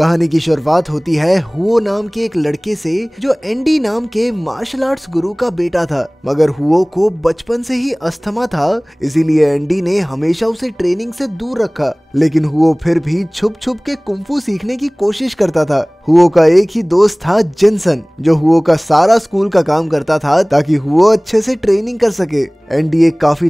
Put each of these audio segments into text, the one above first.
कहानी की शुरुआत होती है हुओ नाम के एक लड़के से, जो एंडी नाम के मार्शल आर्ट्स गुरु का बेटा था। मगर हुओ को बचपन से ही अस्थमा था, इसीलिए एंडी ने हमेशा उसे ट्रेनिंग से दूर रखा। लेकिन हुओ फिर भी छुप छुप के कुंफू सीखने की कोशिश करता था। हुओ का एक ही दोस्त था जिनसन जो हुओ का सारा स्कूल का काम करता था ताकि हुओ अच्छे से ट्रेनिंग कर सके। एंडी एक काफ़ी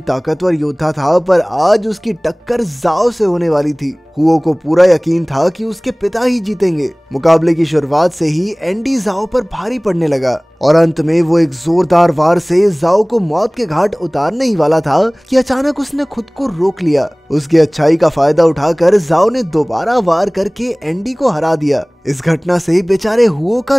ताकतवर योद्धा था, पर आज उसकी टक्कर जाओ से होने वाली थी। हुओ को पूरा यकीन था कि उसके पिता ही जीतेंगे। मुकाबले की शुरुआत से ही एंडी जाओ पर भारी पड़ने लगा, और अंत में वो एक जोरदार वार से जाओ को मौत के घाट उतारने ही वाला था कि अचानक उसने खुद को रोक लिया। उसकी अच्छाई का फ़ायदा उठाकर जाओ ने दोबारा वार करके एंडी को हरा दिया। इस घटना से बेचारे हुओ का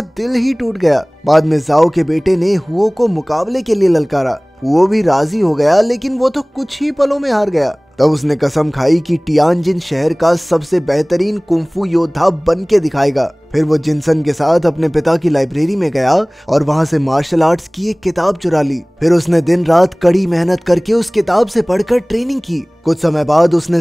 दिल ही टूट गया। बाद में जाओ के बेटे ने हुओ को मुकाबले के लिए ललकारा। वो भी राज़ी हो गया, लेकिन वो तो कुछ ही पलों में हार गया। तब उसने कसम खाई कि टियानजिन शहर का सबसे बेहतरीन कुंफू योद्धा बन के दिखाएगा। फिर वो जिनसन के साथ अपने पिता की लाइब्रेरी में गया और वहाँ से मार्शल आर्ट्स की एक किताब चुरा ली। फिर उसने दिन रात कड़ी मेहनत करके उस किताब से पढ़कर ट्रेनिंग की। कुछ समय बाद उसने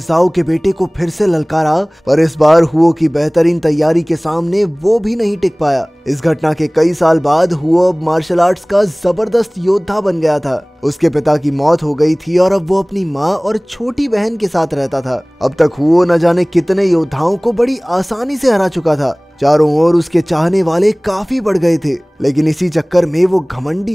जाओ के बेटे को फिर से ललकारा, पर इस बार हुओ की बेहतरीन तैयारी के सामने वो भी नहीं टिक पाया। इस घटना के कई साल बाद हुओ अब मार्शल आर्ट्स का ज़बरदस्त योद्धा बन गया था। उसके पिता की मौत हो गई थी और अब वो अपनी माँ और छोटी बहन के साथ रहता था। अब तक हुओ न जाने कितने योद्धाओं को बड़ी आसानी से हरा चुका था। चारों ओर उसके चाहने वाले काफ़ी बढ़ गए थे, लेकिन इसी चक्कर में वो घमंडी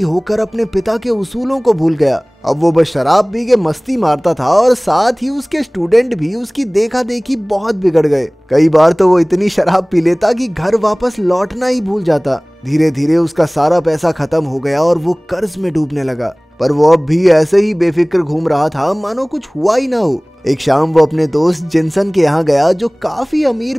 होकर अपने पिता के उसूलों को भूल गया। अब वो बस शराब पी के मस्ती मारता था और साथ ही उसके स्टूडेंट भी उसकी देखा देखी बहुत बिगड़ गए। कई बार तो वो इतनी शराब पी लेता कि घर वापस लौटना ही भूल जाता। धीरे धीरे उसका सारा पैसा खत्म हो गया और वो कर्ज में डूबने लगा। पर वो अब भी ऐसे ही बेफिक्र घूम रहा था, मानो कुछ हुआ ही ना हो। एक शाम वो अपने दोस्त जिनसन के यहाँ गया, जो काफ़ी अमीर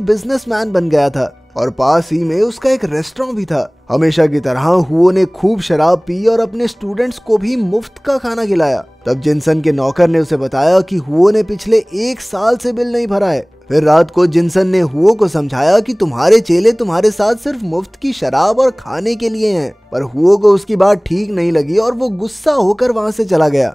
बिजनेसमैन बन गया था। और पास ही में उसका एक रेस्टोरेंट भी था। हमेशा की तरह हुओ ने खूब शराब पी और अपने स्टूडेंट्स को भी मुफ़्त का खाना खिलाया। तब जिनसन के नौकर ने उसे बताया कि हुओ ने पिछले एक साल से बिल नहीं भरा है। फिर रात को जिनसन ने हुओ को समझाया कि तुम्हारे चेले तुम्हारे साथ सिर्फ़ मुफ़्त की शराब और खाने के लिए हैं, पर हुओ को उसकी बात ठीक नहीं लगी और वो गुस्सा होकर वहाँ से चला गया।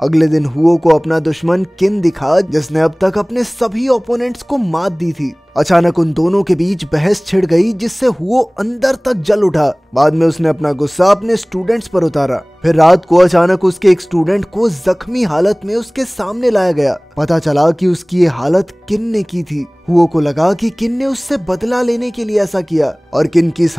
अगले दिन हुओ को अपना दुश्मन किन दिखा, जिसने अब तक अपने सभी ओपोनेंट्स को मात दी थी। अचानक उन दोनों के बीच बहस छिड़ गई, जिससे हुओ अंदर तक जल उठा। बाद में उसने अपना गुस्सा अपने स्टूडेंट्स पर उतारा। फिर रात को अचानक उसके एक स्टूडेंट को जख्मी हालत में उसके सामने लाया गया। पता चला कि उसकी ये हालत किन ने की थी। हुओ को लगा कि किन ने उससे बदला लेने के लिए ऐसा किया, और किन की इस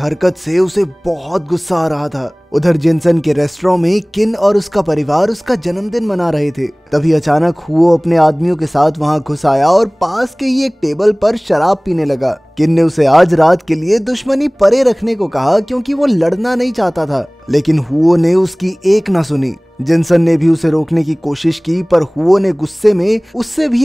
हरकत से उसे बहुत गुस्सा आ रहा था। उधर जिनसन के रेस्टोरेंट में किन और उसका परिवार उसका जन्मदिन मना रहे थे। तभी अचानक हुओ अपने आदमियों के साथ वहाँ घुस आया और पास के ही एक टेबल पर शराब पीने लगा। किन ने उसे आज रात के लिए दुश्मनी परे रखने को कहा क्योंकि वो लड़ना नहीं चाहता था। लेकिन हुओ ने उसकी एक न सुनी। जिनसन ने भी उसे रोकने की कोशिश की, पर हुओ ने गुस्से में उससे भी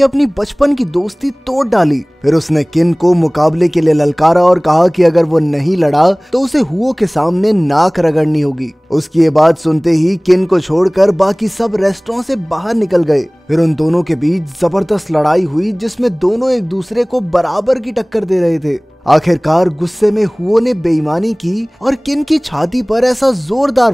अपनी बचपन की दोस्ती तोड़ डाली। फिर उसने किन को मुकाबले के लिए ललकारा और कहा कि अगर वो नहीं लड़ा तो उसे हुओ के सामने नाक रगड़नी होगी। उसकी ये बात सुनते ही किन को छोड़कर बाकी सब रेस्टोरेंट से बाहर निकल गए। फिर उन दोनों के बीच ज़बरदस्त लड़ाई हुई, जिसमें दोनों एक दूसरे को बराबर की टक्कर दे रहे थे। आखिरकार गुस्से में हुओ ने बेईमानी की और किन की छाती पर ऐसा जोरदार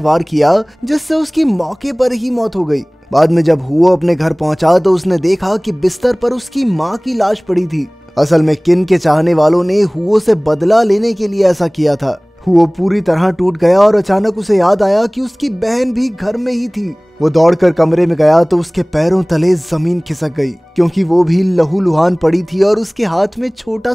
वार किया जिससे उसकी मौके पर ही मौत हो गई। बाद में जब हुओ अपने घर पहुँचा तो उसने देखा कि बिस्तर पर उसकी माँ की लाश पड़ी थी। असल में किन के चाहने वालों ने हुओ से बदला लेने के लिए ऐसा किया था? वो पूरी तरह टूट गया और अचानक उसे याद आया कि उसकी बहन भी घर में ही थी। वो दौड़कर कमरे में गया तो उसके पैरों तले ज़मीन खिसक गई, क्योंकि वो भी लहू लुहान पड़ी थी और उसके हाथ में छोटा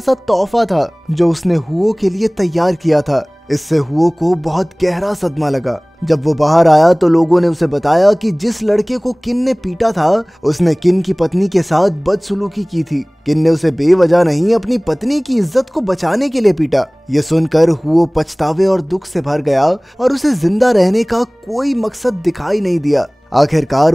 सा तोहफा था, जो उसने हुओ के लिए तैयार किया था। इससे हुओ को बहुत गहरा सदमा लगा। जब वो बाहर आया तो लोगों ने उसे बताया कि जिस लड़के को किन ने पीटा था, उसने किन की पत्नी के साथ बदसलूकी की थी। किन ने उसे बेवजह नहीं अपनी पत्नी की इज़्ज़त को बचाने के लिए पीटा। ये सुनकर हुओ पछतावे और दुख से भर गया और उसे ज़िंदा रहने का कोई मकसद दिखाई नहीं दिया। आखिरकार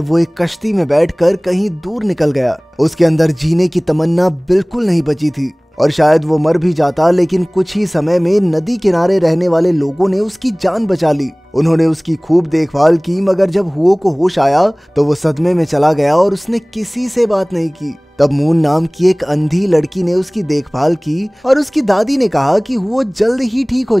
वो एक कश्ती में बैठकर कहीं दूर निकल गया। उसके अंदर जीने की तमन्ना बिल्कुल नहीं बची थी। और शायद वो मर भी जाता, लेकिन कुछ ही समय में नदी किनारे रहने वाले लोगों ने उसकी जान बचा ली। उन्होंने उसकी खूब देखभाल की, मगर जब हुओ को होश आया तो वो सदमे में चला गया और उसने किसी से बात नहीं की। तब मून नाम की एक अंधी लड़की ने उसकी देखभाल की और उसकी दादी ने कहा कि हुओ जल्द ही ठीक हो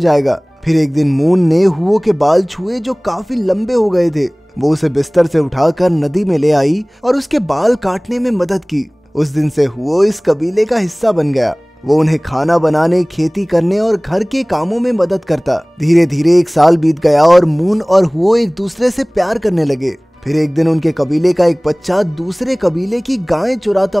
जाएगा। फिर एक दिन मून ने हुओ के बाल छुए जो काफ़ी लंबे हो गए थे। वो उसे बिस्तर से उठाकर नदी में ले आई और उसके बाल काटने में मदद की। उस दिन से हुओ इस कबीले का हिस्सा बन गया। वो उन्हें खाना बनाने, खेती करने और घर के कामों में मदद करता। धीरे धीरे एक साल बीत गया और मून और हुओ एक दूसरे से प्यार करने लगे। फिर एक दिन उनके कबीले का एक बच्चा दूसरे कबीले की गाय चुराता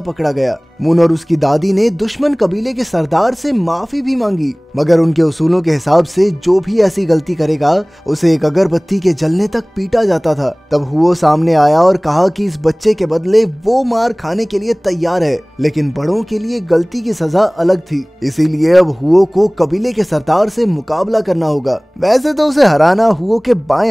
पकड़ा गया। मून और उसकी दादी ने दुश्मन कबीले के सरदार से माफ़ी भी मांगी। मगर उनके उसूलों के हिसाब से जो भी ऐसी गलती करेगा, उसे एक अगरबत्ती के जलने तक पीटा जाता था। तब हुओ सामने आया और कहा कि इस बच्चे के बदले वो मार खाने के लिए तैयार है, लेकिन बड़ों के लिए गलती की सजा अलग थी। इसीलिए अब हुओ को कबीले के सरदार से मुकाबला करना होगा। वैसे तो उसे हराना हुओ के बाएँ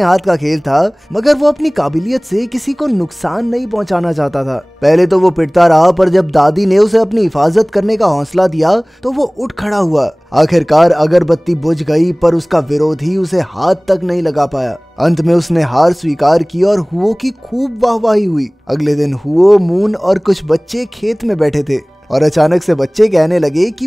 हाथ का खेल था, मगर वो अपनी काबिलियत से किसी को नुकसान नहीं पहुंचाना चाहता था। पहले तो वो पिटता रहा, पर जब दादी ने उसे अपनी हिफाजत करने का हौसला दिया तो वो उठ खड़ा हुआ। आखिरकार अगरबत्ती बुझ गई, पर उसका विरोध ही उसे हाथ तक नहीं लगा पाया। अंत में उसने हार स्वीकार की और हुओ की खूब वाहवाही हुई। अगले दिन हुओ, मून और कुछ बच्चे खेत में बैठे थे, और अचानक से बच्चे कहने लगे कि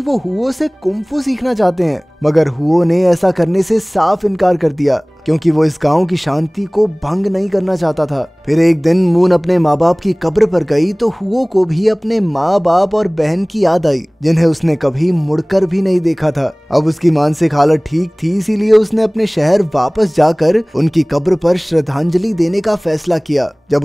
वो हुओ से कुंफू सीखना चाहते हैं। मगर हुओ ने ऐसा करने से साफ़ इनकार कर दिया, क्योंकि वो इस गाँव की शांति को भंग नहीं करना चाहता था। फिर एक दिन मून अपने माँ बाप की कब्र पर गई तो हुओ को भी अपने माँ बाप और बहन की याद आई, जिन्हें उसने कभी मुड़कर भी नहीं देखा था। अब उसकी मानसिक हालत ठीक थी, इसीलिए उसने अपने शहर वापस जाकर उनकी कब्र पर श्रद्धांजलि देने का फैसला किया। जब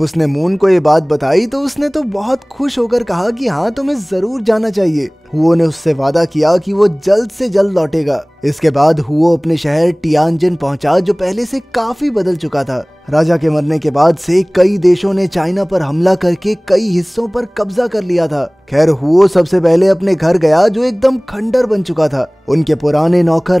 उसने मून को ये बात बताई तो उसने तो बहुत खुश होकर कहा कि हाँ तुम्हें ज़रूर जाना चाहिए। हुओ ने उससे वादा किया कि वो जल्द से जल्द लौटेगा। इसके बाद हुओ अपने शहर टियानजिन पहुँचा, जो पहले से काफ़ी बदल चुका था। राजा के मरने के बाद से कई देशों ने चाइना पर हमला करके कई हिस्सों पर कब्जा कर लिया था। खैर, हुओ सबसे पहले अपने घर गया, जो एकदम खंडर बन चुका था। उनके पुराने नौकर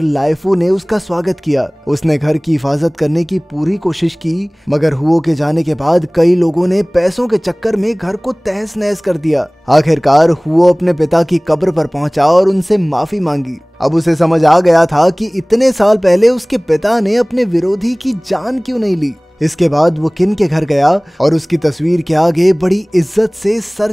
लाइफू ने उसका स्वागत किया। उसने घर की हिफाजत करने की पूरी कोशिश की, मगर हुओ के जाने के बाद कई लोगों ने पैसों के चक्कर में घर को तहस नहस कर दिया। आखिरकार हुओ अपने पिता की कब्र पर पहुँचा और उनसे माफ़ी मांगी। अब उसे समझ आ गया था कि इतने साल पहले उसके पिता ने अपने विरोधी की जान क्यों नहीं ली। इसके बाद वो किन के घर गया और उसकी तस्वीर के आगे बड़ी इज़्ज़त से सर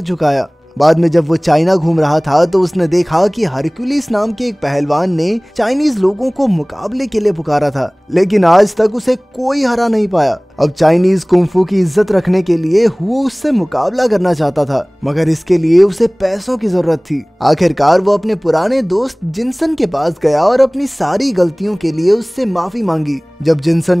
झुकाया। बाद में जब वो चाइना घूम रहा था तो उसने देखा कि हरक्यूलिस नाम के एक पहलवान ने चाइनीज़ लोगों को मुकाबले के लिए पुकारा था, लेकिन आज तक उसे कोई हरा नहीं पाया। अब चाइनीज़ कुंफू की इज़्ज़त रखने के लिए हुओ उससे मुकाबला करना चाहता था, मगर इसके लिए उसे पैसों की ज़रूरत थी। आखिरकार वो अपने पुराने दोस्त जिनसन के पास गया और अपनी सारी गलतियों के लिए उससे माफ़ी मांगी। जब जिनसन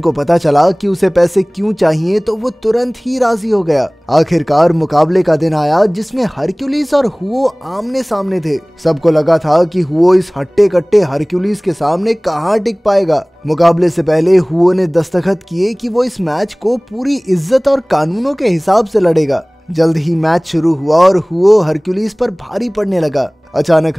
को पता चला कि उसे पैसे क्यों चाहिए तो वो तुरंत ही राज़ी हो गया। आखिरकार मुकाबले का दिन आया, जिसमें हरक्यूलिस और हुओ आमने सामने थे। सबको लगा था कि हुओ इस हट्टे कट्टे हरक्यूलिस के सामने कहाँ टिक पाएगा। मुकाबले से पहले हुओ ने दस्तखत किए कि वो इस मैच को पूरी इज़्ज़त और कानूनों के हिसाब से लड़ेगा। जल्द ही मैच शुरू हुआ और हुओ हरक्यूलिस पर भारी पड़ने लगा। अचानक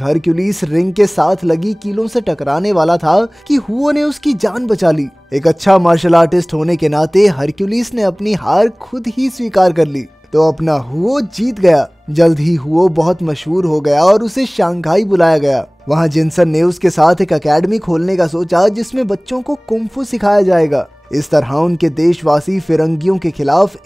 हरक्यूलिस रिंग के साथ लगी कीलों से टकराने वाला था कि हुओ ने उसकी जान बचा ली। एक अच्छा मार्शल आर्टिस्ट होने के नाते हरक्यूलिस ने अपनी हार खुद ही स्वीकार कर ली। तो अपना हुओ जीत गया। जल्द ही हुओ बहुत मशहूर हो गया और उसे शांघाई बुलाया गया। वहाँ जिनसन ने उसके साथ एक अकेडमी खोलने का सोचा जिसमें बच्चों को कुंफू सिखाया जाएगा। इस तरह उनके देशवासी फिरंगियों के खिलाफ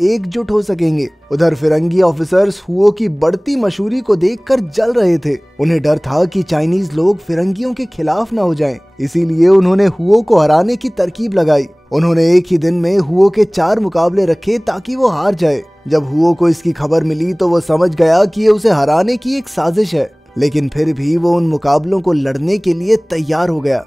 एकजुट हो सकेंगे। उधर फिरंगी ऑफिसर्स हुओ की बढ़ती मशहूरी को देखकर जल रहे थे। उन्हें डर था कि चाइनीज़ लोग फिरंगियों के खिलाफ न हो जाएँ। इसीलिए उन्होंने हुओ को हराने की तरकीब लगाई। उन्होंने एक ही दिन में हुओ के चार मुकाबले रखे ताकि वो हार जाए। जब हुओ को इसकी खबर मिली तो वो समझ गया कि ये उसे हराने की एक साजिश है। लेकिन फिर भी वो उन मुकाबलों को लड़ने के लिए तैयार हो गया।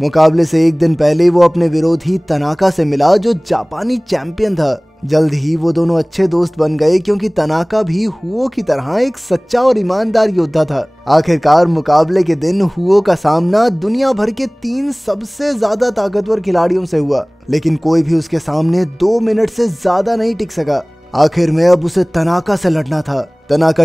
मुकाबले से एक दिन पहले वो अपने विरोधी तनाका से मिला, जो जापानी चैंपियन था। जल्द ही वो दोनों अच्छे दोस्त बन गए, क्योंकि तनाका भी हुओ की तरह एक सच्चा और ईमानदार योद्धा था। आखिरकार मुकाबले के दिन हुओ का सामना दुनिया भर के तीन सबसे ज़्यादा ताकतवर खिलाड़ियों से हुआ, लेकिन कोई भी उसके सामने दो मिनट से ज़्यादा नहीं टिक सका। आखिर में अब उसे तनाका से लड़ना था। तनाका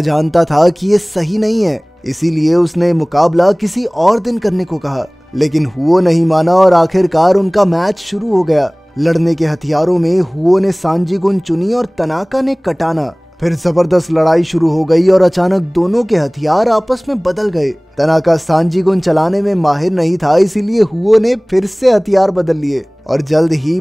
जानता था कि ये सही नहीं है, इसीलिए उसने मुकाबला किसी और दिन करने को कहा। लेकिन हुओ नहीं माना और आखिरकार उनका मैच शुरू हो गया। लड़ने के हथियारों में हुओ ने सांजी गुन चुनी और तनाका ने कटाना। फिर ज़बरदस्त लड़ाई शुरू हो गई और अचानक दोनों के हथियार आपस में बदल गए। तनाका सांजी गुन चलाने में माहिर नहीं था, इसीलिए हुओ ने फिर से हथियार बदल लिए और जल्द ही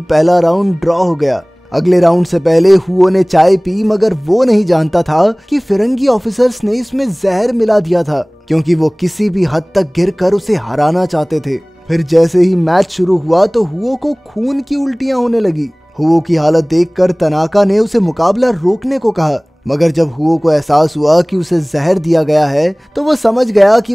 पहला राउंड ड्रॉ हो गया। अगले राउंड से पहले हुओ ने चाय पी, मगर वो नहीं जानता था कि फिरंगी ऑफिसर्स ने इसमें जहर मिला दिया था। क्योंकि वो किसी भी हद तक गिर कर उसे हराना चाहते थे। फिर जैसे ही मैच शुरू हुआ तो हुओ को खून की उल्टियाँ होने लगी। हुओ की हालत देखकर तनाका ने उसे मुकाबला रोकने को कहा, मगर जब हुओ को एहसास हुआ कि उसे जहर दिया गया है तो वो समझ गया कि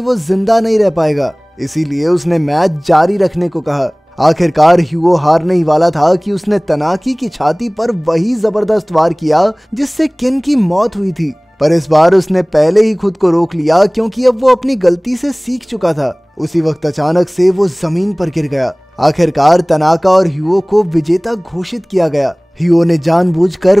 वो ज़िंदा नहीं रह पाएगा। इसीलिए उसने मैच जारी रखने को कहा। आखिरकार ह्यूओ हारने ही वाला था कि उसने तनाकी की छाती पर वही ज़बरदस्त वार किया, जिससे किन की मौत हुई थी। पर इस बार उसने पहले ही खुद को रोक लिया क्योंकि अब वो अपनी गलती से सीख चुका था। उसी वक्त अचानक से वो ज़मीन पर गिर गया। आखिरकार तनाका और ह्यूओ को विजेता घोषित किया गया। ह्यूओ ने जानबूझकर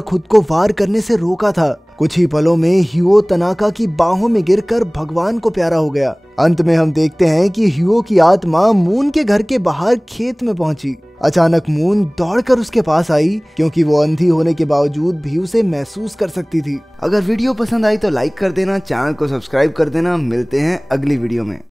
खुद को वार करने से रोका था। कुछ ही पलों में ह्यूओ तनाका की बाहों में गिरकर भगवान को प्यारा हो गया। अंत में हम देखते हैं कि ह्यूओ की आत्मा मून के घर के बाहर खेत में पहुँची। अचानक मून दौड़कर उसके पास आई, क्योंकि वो अंधी होने के बावजूद भी उसे महसूस कर सकती थी। अगर वीडियो पसंद आई तो लाइक कर देना, चैनल को सब्सक्राइब कर देना। मिलते हैं अगली वीडियो में।